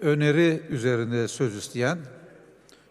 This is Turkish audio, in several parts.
öneri üzerinde söz isteyen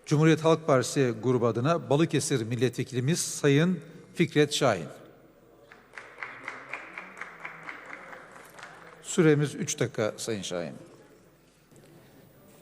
Cumhuriyet Halk Partisi grubu adına Balıkesir Milletvekilimiz Sayın Fikret Şahin. Süremiz 3 dakika Sayın Şahin.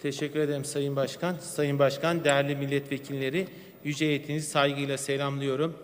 Teşekkür ederim Sayın Başkan. Sayın Başkan, değerli milletvekilleri, yüce heyetinizi saygıyla selamlıyorum.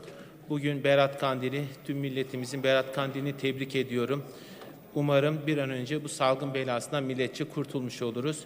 Bugün Berat Kandili, tüm milletimizin Berat Kandili'ni tebrik ediyorum. Umarım bir an önce bu salgın belasından milletçe kurtulmuş oluruz.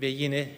Ve yine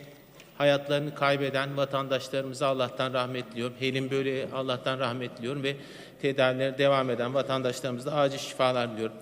hayatlarını kaybeden vatandaşlarımıza Allah'tan rahmet diliyorum. Helim böyle Allah'tan rahmet diliyorum ve tedavilerine devam eden vatandaşlarımıza acil şifalar diliyorum.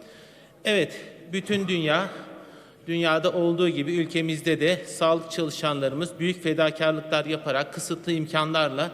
Evet, bütün dünya Dünyada olduğu gibi ülkemizde de sağlık çalışanlarımız büyük fedakarlıklar yaparak kısıtlı imkanlarla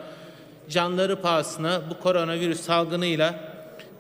canları pahasına bu koronavirüs salgınıyla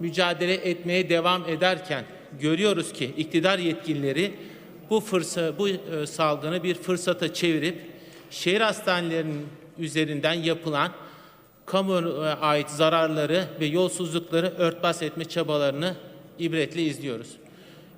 mücadele etmeye devam ederken görüyoruz ki iktidar yetkilileri bu fırsa bu e, salgını bir fırsata çevirip şehir hastanelerinin üzerinden yapılan kamuya ait zararları ve yolsuzlukları örtbas etme çabalarını ibretle izliyoruz.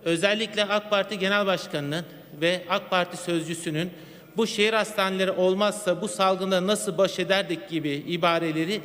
Özellikle AK Parti Genel Başkanı'nın ve AK Parti sözcüsünün bu şehir hastaneleri olmazsa bu salgında nasıl baş ederdik gibi ibareleri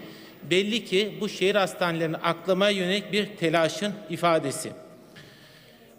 belli ki bu şehir hastanelerini aklamaya yönelik bir telaşın ifadesi.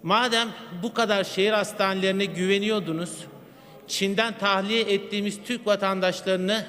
Madem bu kadar şehir hastanelerine güveniyordunuz, Çin'den tahliye ettiğimiz Türk vatandaşlarını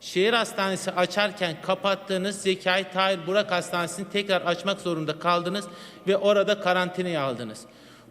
şehir hastanesi açarken kapattığınız Zekai Tahir Burak Hastanesi'ni tekrar açmak zorunda kaldınız ve orada karantinaya aldınız.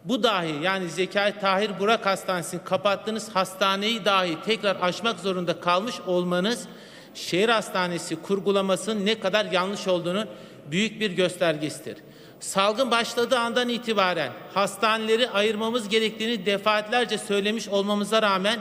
Bu dahi yani Zekai Tahir Burak Hastanesi'ni kapattığınız hastaneyi dahi tekrar açmak zorunda kalmış olmanız şehir hastanesi kurgulamasının ne kadar yanlış olduğunu büyük bir göstergesidir. Salgın başladığı andan itibaren hastaneleri ayırmamız gerektiğini defaatlerce söylemiş olmamıza rağmen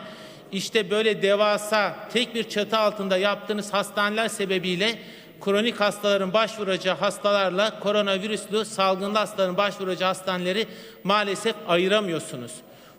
işte böyle devasa tek bir çatı altında yaptığınız hastaneler sebebiyle kronik hastaların başvuracağı hastalarla koronavirüslü salgınlı hastaların başvuracağı hastaneleri maalesef ayıramıyorsunuz.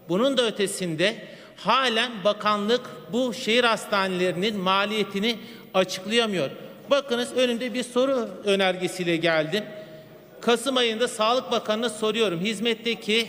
Bunun da ötesinde halen bakanlık bu şehir hastanelerinin maliyetini açıklayamıyor. Bakınız önümde bir soru önergesiyle geldim. Kasım ayında Sağlık Bakanı'na soruyorum. Hizmetteki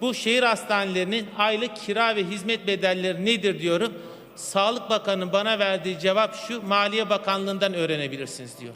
bu şehir hastanelerinin aylık kira ve hizmet bedelleri nedir diyorum. Sağlık Bakanı'nın bana verdiği cevap şu, Maliye Bakanlığı'ndan öğrenebilirsiniz diyor.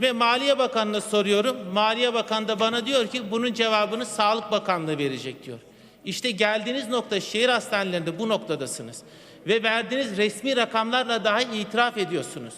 Ve Maliye Bakanı'na soruyorum. Maliye Bakanı da bana diyor ki bunun cevabını Sağlık Bakanlığı verecek diyor. İşte geldiğiniz nokta şehir hastanelerinde bu noktadasınız. Ve verdiğiniz resmi rakamlarla daha itiraf ediyorsunuz.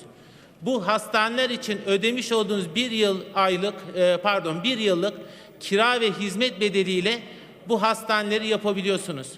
Bu hastaneler için ödemiş olduğunuz bir yıl aylık e, pardon bir yıllık kira ve hizmet bedeliyle bu hastaneleri yapabiliyorsunuz.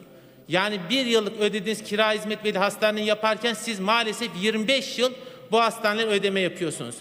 Yani bir yıllık ödediğiniz kira hizmet bedeli hastaneyi yaparken siz maalesef 25 yıl bu hastaneler ödeme yapıyorsunuz.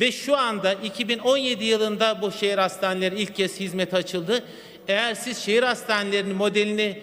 Ve şu anda 2017 yılında bu şehir hastaneleri ilk kez hizmet açıldı. Eğer siz şehir hastanelerinin modelini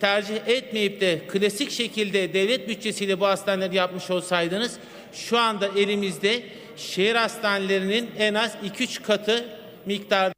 tercih etmeyip de klasik şekilde devlet bütçesiyle bu hastaneleri yapmış olsaydınız şu anda elimizde şehir hastanelerinin en az 2-3 katı miktarda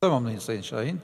Tamamlayın Sayın Şahin.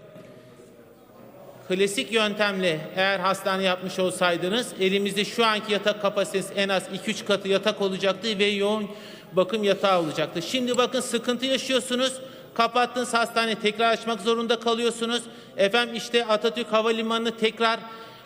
klasik yöntemle eğer hastane yapmış olsaydınız elimizde şu anki yatak kapasitesi en az 2-3 katı yatak olacaktı ve yoğun bakım yatağı olacaktı. Şimdi bakın sıkıntı yaşıyorsunuz. Kapattığınız hastane tekrar açmak zorunda kalıyorsunuz. Efendim işte Atatürk Havalimanı'nı tekrar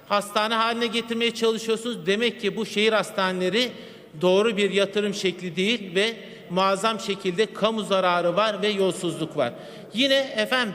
hastane haline getirmeye çalışıyorsunuz. Demek ki bu şehir hastaneleri doğru bir yatırım şekli değil ve muazzam şekilde kamu zararı var ve yolsuzluk var. Yine efendim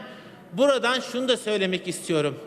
buradan şunu da söylemek istiyorum.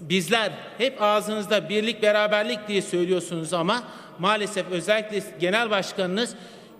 Bizler hep ağzınızda birlik beraberlik diye söylüyorsunuz ama maalesef özellikle genel başkanınız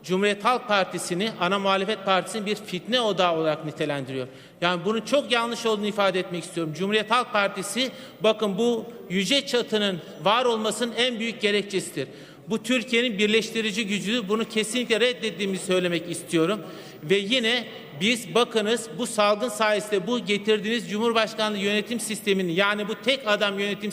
Cumhuriyet Halk Partisi'ni ana muhalefet partisini bir fitne odağı olarak nitelendiriyor. Yani bunun çok yanlış olduğunu ifade etmek istiyorum. Cumhuriyet Halk Partisi bakın bu yüce çatının var olmasının en büyük gerekçesidir. Bu Türkiye'nin birleştirici gücü bunu kesinlikle reddettiğimizi söylemek istiyorum. Ve yine biz bakınız bu salgın sayesinde bu getirdiğiniz Cumhurbaşkanlığı yönetim sisteminin yani bu tek adam yönetim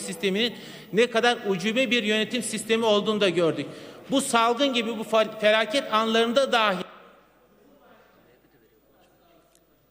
sisteminin ne kadar ucube bir yönetim sistemi olduğunu da gördük. Bu salgın gibi bu felaket anlarında dahi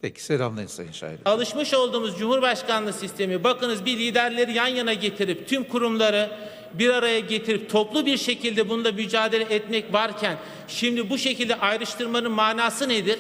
Peki selamlayın Sayın Şahin. alışmış olduğumuz Cumhurbaşkanlığı sistemi bakınız bir liderleri yan yana getirip tüm kurumları bir araya getirip toplu bir şekilde bunda mücadele etmek varken şimdi bu şekilde ayrıştırmanın manası nedir?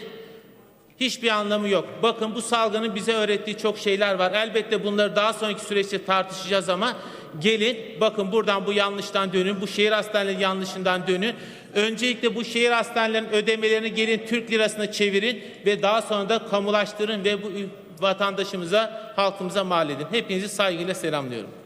Hiçbir anlamı yok. Bakın bu salgının bize öğrettiği çok şeyler var. Elbette bunları daha sonraki süreçte tartışacağız ama gelin bakın buradan bu yanlıştan dönün. Bu şehir hastaneleri yanlışından dönün. Öncelikle bu şehir hastanelerinin ödemelerini gelin Türk lirasına çevirin ve daha sonra da kamulaştırın ve bu vatandaşımıza, halkımıza mal edin. Hepinizi saygıyla selamlıyorum.